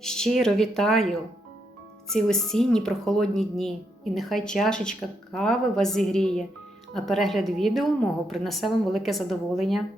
Щиро вітаю ці осінні прохолодні дні, і нехай чашечка кави вас зігріє, а перегляд відео мого принесе вам велике задоволення.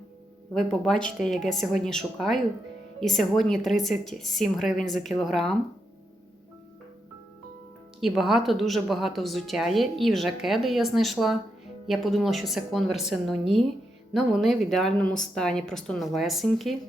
Ви побачите, як я сьогодні шукаю, і сьогодні 37 гривень за кілограм. І багато, дуже багато взуття є, і вже кеди я знайшла. Я подумала, що це конверси, но ні. Ну вони в ідеальному стані, просто новесенькі.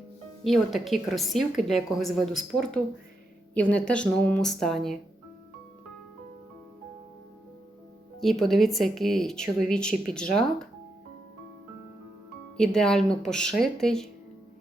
І отакі кросівки для якогось виду спорту, і вони теж в новому стані. І подивіться, який чоловічий піджак. Ідеально пошитий,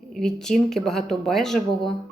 відтінки багатобежевого.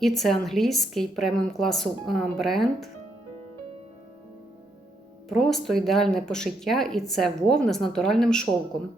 І це англійський преміум класу е, бренд. Просто ідеальне пошиття, і це вовна з натуральним шовком.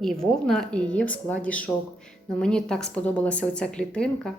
І вовна і є в складі шовк. Ну, мені так сподобалася оця клітинка.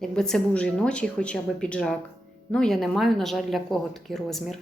Якби це був жіночий хоча б піджак. Ну, я не маю, на жаль, для кого такий розмір.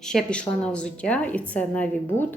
Ще пішла на взуття, і це Navy Boot.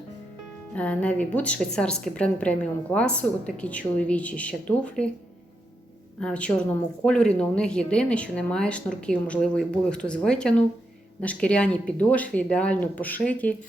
Е, Navy Boot, швейцарський бренд преміум класу. Отакі чоловічі ще туфлі е, в чорному кольорі. але у них єдине, що немає шнурків. Можливо, і були хтось витягнув. На шкіряній підошві, ідеально пошиті.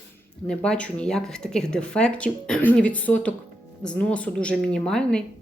Не бачу ніяких таких дефектів. Відсоток зносу дуже мінімальний.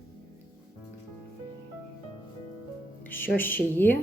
Що ще є?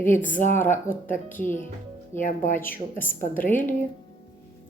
Від Зара от такі я бачу еспадрилі.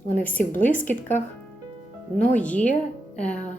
Вони всі в блискітках. Но є е,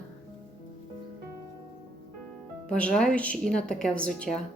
бажаючі і на таке взуття.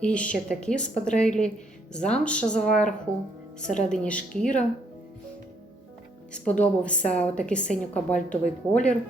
І ще такі спадрилі, замша зверху, всередині шкіра. Сподобався отакий синьо-кабальтовий колір,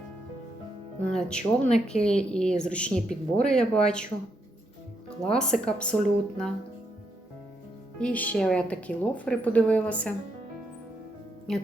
човники і зручні підбори я бачу. Класика абсолютна. І ще я такі лофери подивилася.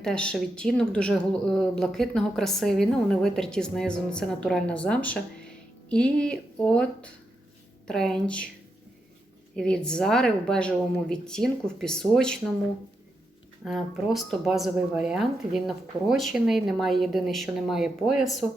Теж відтінок дуже е, блакитного, красивий. Ну, вони витерті знизу, ну, це натуральна замша. І от тренч від Зари в бежевому відтінку, в пісочному. Е, Просто базовий варіант. Він навкорочений, немає єдине, що немає поясу.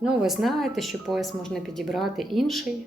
Ну, ви знаєте, що пояс можна підібрати інший.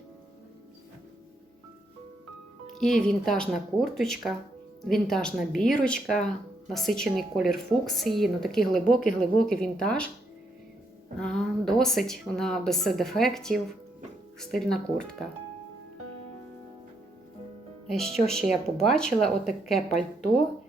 І вінтажна курточка, вінтажна бірочка, насичений колір фуксії, ну такий глибокий, глибокий вінтаж. Досить, вона без дефектів, стильна куртка. Що ще я побачила? Отаке пальто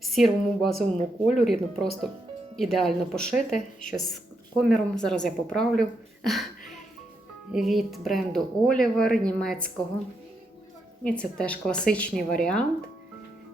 в сірому базовому кольорі, ну просто ідеально пошите, щось з коміром. Зараз я поправлю. Від бренду Oliver німецького. І це теж класичний варіант.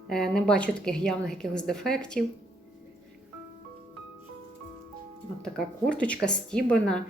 Е, Не бачу таких явних якихось дефектів. От така курточка стібана.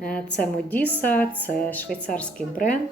Е, Це Модіса, це швейцарський бренд.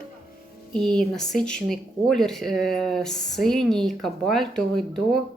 І насичений колір е, синій, кабальтовий до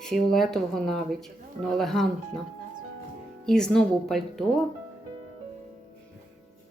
фіолетового навіть. Ну, елегантно. І знову пальто.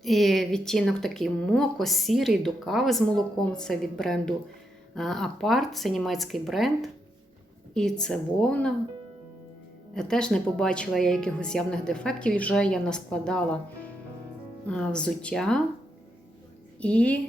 І відтінок такий моко, сірий до кави з молоком. Це від бренду Апарт, це німецький бренд. І це вовна. Я теж не побачила я якихось явних дефектів, і вже я наскладала взуття. І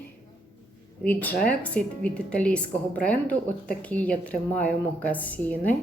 від Джекс, від, італійського бренду, от такі я тримаю мокасіни.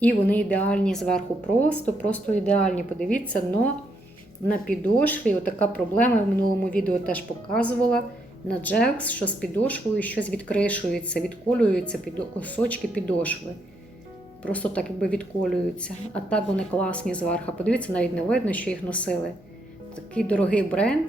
І вони ідеальні зверху, просто, просто ідеальні. Подивіться, но на підошві отака проблема. Я в минулому відео теж показувала на Джекс, що з підошвою щось відкришується, відколюються під кусочки підошви. Просто так якби відколюються. А так вони класні зверху. Подивіться, навіть не видно, що їх носили. Такий дорогий бренд,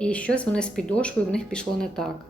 і щось вони з підошвою в них пішло не так.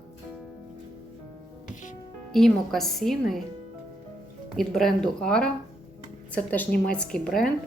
І мокасіни від бренду Ara. Це теж німецький бренд.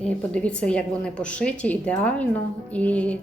І подивіться, як вони пошиті ідеально. І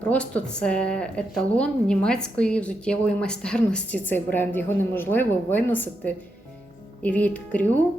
просто це еталон німецької взуттєвої майстерності. Цей бренд. Його неможливо виносити. І від крю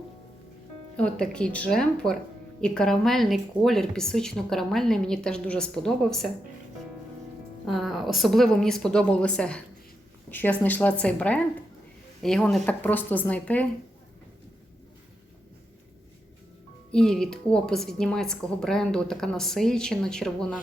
отакий джемпер. І карамельний колір, пісочно-карамельний, мені теж дуже сподобався. Особливо мені сподобалося, що я знайшла цей бренд. Його не так просто знайти. І від опус від німецького бренду така насичена червона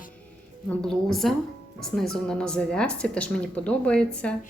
блуза. Знизу вона на зав'язці, теж мені подобається.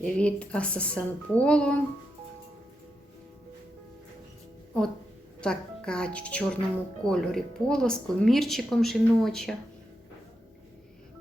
І від Assassin Polo. От така в чорному кольорі поло з комірчиком жіноча.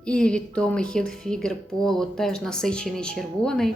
І від Tommy Hilfiger теж насичений червоний.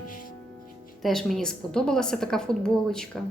Теж мені сподобалася така футболочка.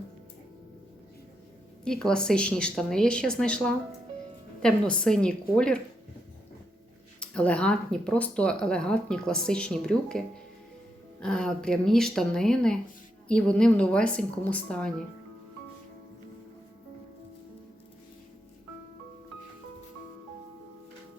І класичні штани я ще знайшла. Темно-синій колір. Елегантні, просто елегантні класичні брюки, е, прямі штанини, і вони в новесенькому стані.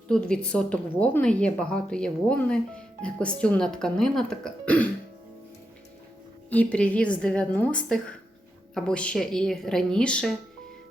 Тут відсоток вовни є, багато є вовни, костюмна тканина така. І привіт з 90-х, або ще і раніше.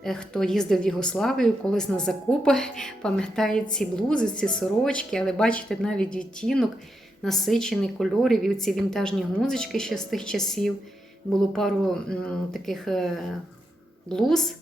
Е, Хто їздив в Єгославію колись на закупи, пам'ятає ці блузи, ці сорочки, але бачите, навіть відтінок, насичений кольорів, і ці вінтажні гузочки ще з тих часів. Було пару таких е, блуз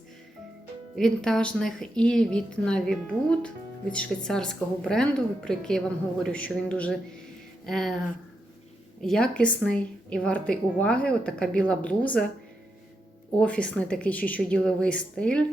вінтажних, і від Navy Boot, від швейцарського бренду, про який я вам говорю, що він дуже е, якісний і вартий уваги. Отака біла блуза офісний такий чуть-чуть діловий стиль.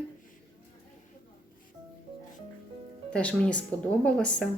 Теж мені сподобалося.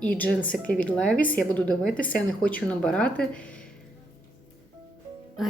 І джинсики від Levi's. Я буду дивитися, я не хочу набирати.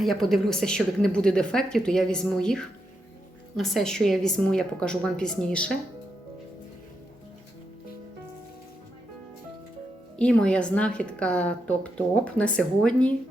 Я подивлюся, що як не буде дефектів, то я візьму їх. Все, що я візьму, я покажу вам пізніше. І моя знахідка топ-топ на сьогодні.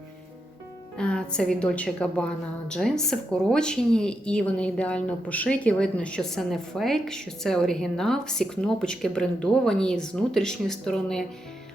Це від Dolce Gabbana джинси вкорочені, і вони ідеально пошиті. Видно, що це не фейк, що це оригінал. Всі кнопочки брендовані з внутрішньої сторони,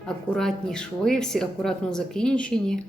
акуратні шви, всі акуратно закінчені.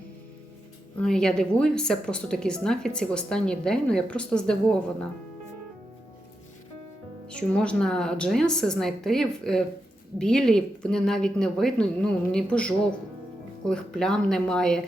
Е, Я дивуюся, просто такі знахідці в останній день. Ну я просто здивована, що можна джинси знайти в е, білі, вони навіть не видно, ну, не пожовклих плям немає.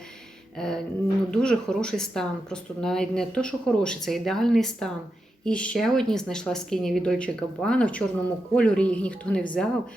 Е, ну, дуже хороший стан. Просто навіть не то, що хороший, це ідеальний стан. І ще одні знайшла скині від Dolce Gabbana в чорному кольорі, їх ніхто не взяв.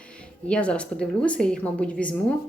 Я зараз подивлюся, їх, мабуть, візьму.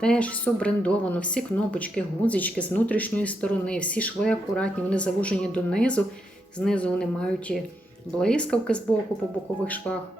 Теж все брендовано, всі кнопочки, гузички з внутрішньої сторони, всі шви акуратні, вони завужені донизу. Знизу вони мають блискавки з боку по бокових швах.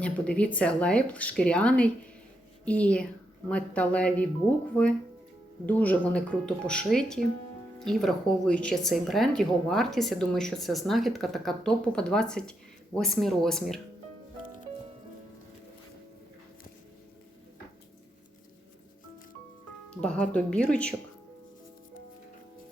Е, Подивіться, лейбл шкіряний і металеві букви. Дуже вони круто пошиті. І враховуючи цей бренд, його вартість, я думаю, що це знахідка така топова 28 розмір. Багато бірочок.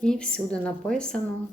І всюди написано,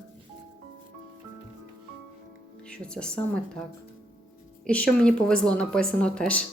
що це саме так. І що мені повезло, написано теж.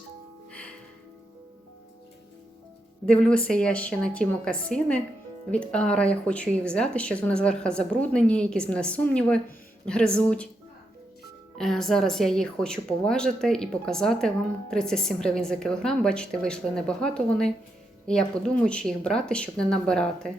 Дивлюся я ще на ті мокасини від Ара. Я хочу їх взяти, щось вони зверху забруднені, якісь мене сумніви гризуть. Е, Зараз я їх хочу поважити і показати вам 37 гривень за кілограм. Бачите, вийшли небагато вони. І я подумаю, чи їх брати, щоб не набирати.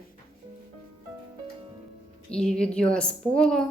І від US Polo,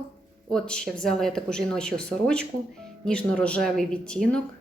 от ще взяла я таку жіночу сорочку, ніжно-рожевий відтінок.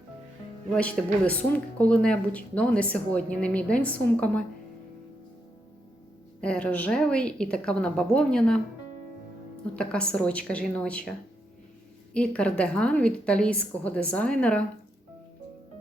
Бачите, були сумки коли-небудь, але не сьогодні, не мій день з сумками. Е, Рожевий і така вона бавовняна. Ось така сорочка жіноча. І кардиган від італійського дизайнера.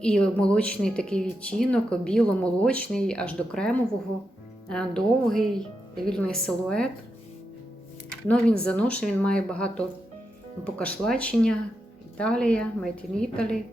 І молочний такий відтінок, біло-молочний, аж до кремового, е, довгий, вільний силует. Ну, він заношений, він має багато покашлачення. Італія, Made in Italy.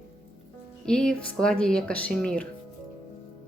І в складі є кашемір.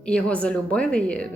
Його залюбили,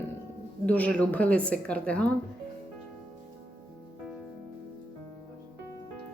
дуже любили цей кардиган.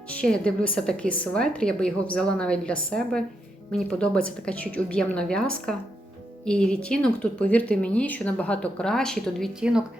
Ще я дивлюся такий светр, я би його взяла навіть для себе. Мені подобається така чуть об'ємна в'язка. І відтінок тут, повірте мені, що набагато кращий. Тут відтінок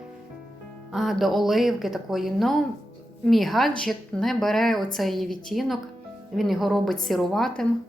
а, до оливки такої. Ну, мій гаджет не бере оцей відтінок. Він його робить сіруватим,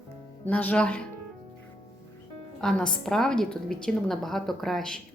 на жаль. А насправді тут відтінок набагато кращий.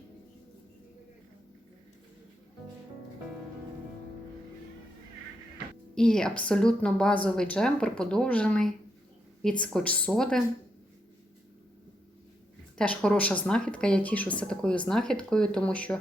І абсолютно базовий джемпер подовжений від скотч соди. Теж хороша знахідка. Я тішуся такою знахідкою, тому що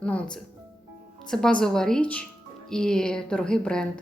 ну, це, це базова річ і дорогий бренд.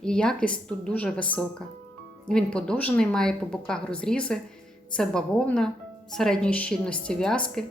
І якість тут дуже висока. Він подовжений, має по боках розрізи, це бавовна середньої щільності в'язки.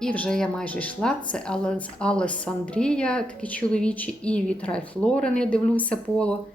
І вже я майже йшла. Це Алес- Алесандрія, такі чоловічі, і від Ральф Лорен я дивлюся поло.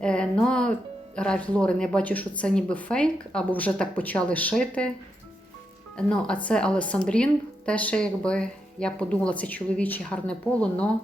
Е, но Ральф Лорен, я бачу, що це ніби фейк, або вже так почали шити. Ну, а це Алесандрін, теж якби я подумала, це чоловіче гарне поло, но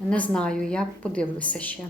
не знаю, я подивлюся ще.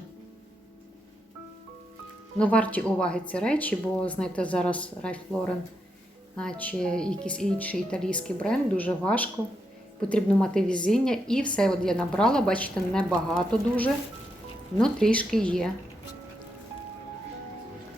Ну, варті уваги ці речі, бо, знаєте, зараз Ральф Лорен а, чи якийсь інший італійський бренд дуже важко. Потрібно мати візіння. І все от я набрала, бачите, небагато дуже, ну трішки є.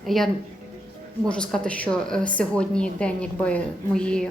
Я можу сказати, що е, сьогодні день, якби мої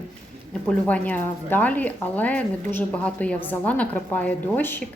полювання вдалі, але не дуже багато я взяла, накрапає дощик.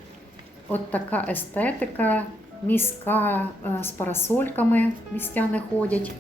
От така естетика, міська е, з парасольками містяни ходять.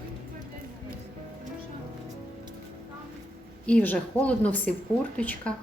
І вже холодно, всі в курточках.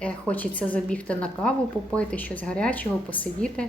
Е, Хочеться забігти на каву, попити щось гарячого, посидіти.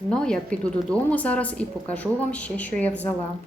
Ну, я піду додому зараз і покажу вам ще, що я взяла.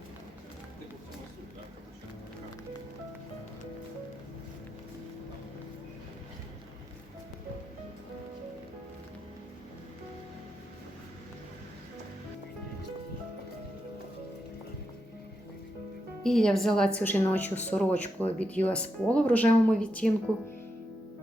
І я взяла цю жіночу сорочку від US Polo в рожевому відтінку.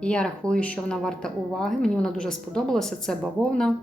І я рахую, що вона варта уваги. Мені вона дуже сподобалася. Це бавовна.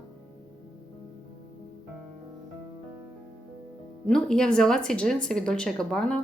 Ну, і я взяла ці джинси від Dolce Gabbana.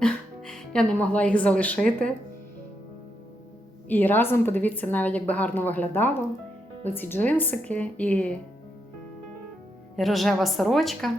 Я не могла їх залишити. І разом, подивіться, навіть якби гарно виглядало. Оці джинсики і рожева сорочка.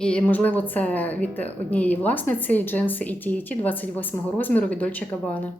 І, можливо, це від однієї власниці джинси і ті, і ті 28 розміру від Dolce Gabbana.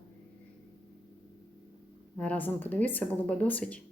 Разом подивіться, було би досить,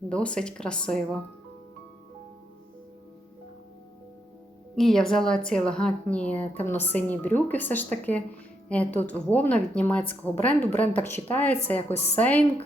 досить красиво. І я взяла ці елегантні темно-сині брюки, все ж таки. Е, Тут вовна від німецького бренду. Бренд так читається, якось Сейнг.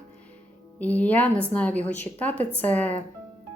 І я не знаю, як його читати. Це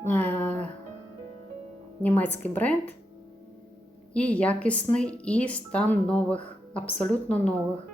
е, німецький бренд. І якісний, і стан нових, абсолютно нових.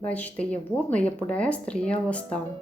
Бачите, є вовна, є поліестер, є еластан.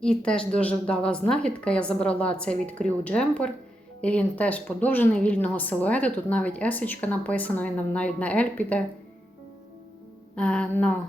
І теж дуже вдала знахідка. Я забрала це від Crew Jumper. І він теж подовжений вільного силуету. Тут навіть есочка написана, він навіть на L піде. Е, но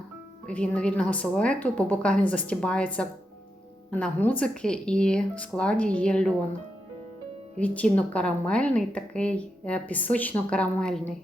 він вільного силуету, по боках він застібається на гудзики, і в складі є льон. Відтінок карамельний, такий е, пісочно-карамельний.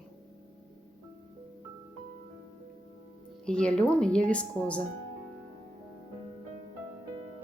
Є льон і є віскоза.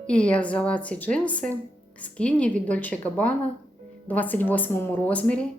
І я взяла ці джинси скіні від Dolce Gabbana в 28 розмірі.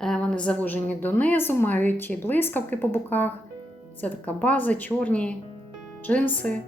Е, Вони завужені донизу, мають блискавки по боках. Це така база, чорні джинси.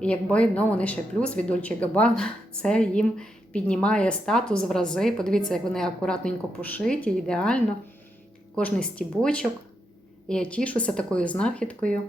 І якби ну, вони ще плюс від Dolce Gabbana, це їм піднімає статус в рази. Подивіться, як вони акуратненько пошиті, ідеально. Кожний стібочок. І я тішуся такою знахідкою.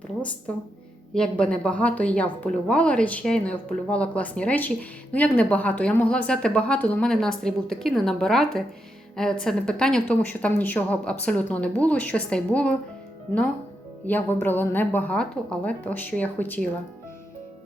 Просто, якби небагато, я вполювала речей, ну я вполювала класні речі. Ну, як небагато, я могла взяти багато, але в мене настрій був такий не набирати. Е, Це не питання в тому, що там нічого абсолютно не було, щось та й було. Ну, я вибрала небагато, але то, що я хотіла.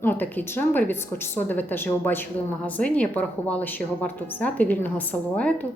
Отакий джембер від Scotch Soda, ви теж його бачили в магазині. Я порахувала, що його варто взяти вільного силуету,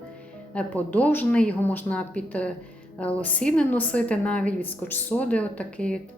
е, подовжений, його можна під е, лосіни носити навіть від Scotch Soda, отакий.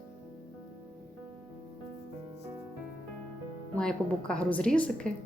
Має по боках розрізики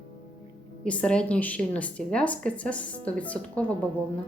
і середньої щільності в'язки це 100% бавовна.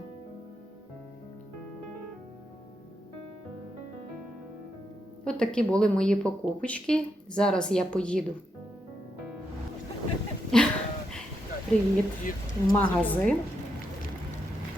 От такі були мої покупочки. Зараз я поїду. Привіт! Магазин,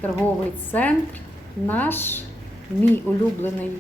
торговий центр, наш мій улюблений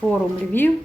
форум Львів,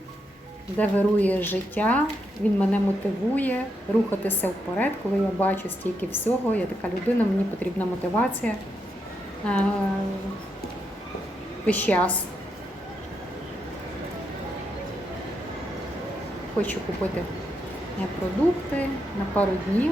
де вирує життя. Він мене мотивує рухатися вперед, коли я бачу стільки всього. Я така людина, мені потрібна мотивація. Весь час. Хочу купити е, продукти на пару днів,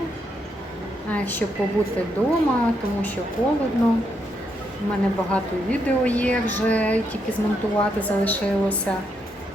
е, щоб побути вдома, тому що холодно. У мене багато відео є, вже тільки змонтувати залишилося.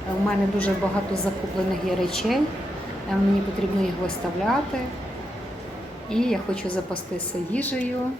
Е, У мене дуже багато закуплених є речей. Мені потрібно їх виставляти. І я хочу запастися їжею.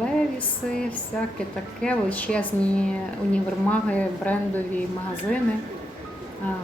Левіси, всяке таке, величезні універмаги, брендові магазини.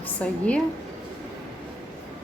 Все є.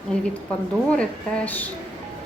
Від Пандори теж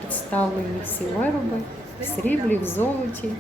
представлені всі вироби в сріблі, в золоті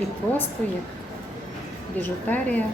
і просто як біжутерія.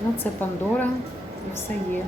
Ну, це Пандора і все є.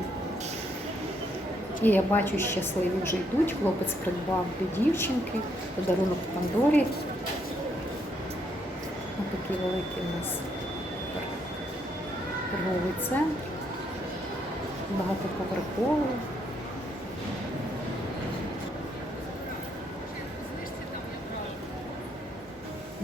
І я бачу, щасливі вже йдуть. Хлопець придбав для дівчинки, подарунок Пандорі. Ось такий великий у нас торговий центр, багатоповерховий.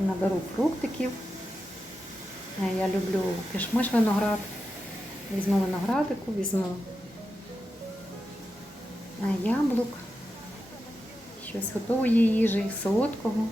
Наберу фруктиків. Е, Я люблю кишмиш виноград. Візьму виноградику, візьму е, яблук, щось готової їжі, солодкого.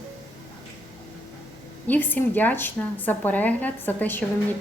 І всім вдячна за перегляд, за те, що ви мені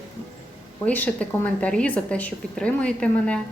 пишете коментарі, за те, що підтримуєте мене.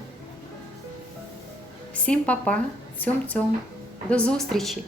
Всім па-па, цьом-цьом. До зустрічі!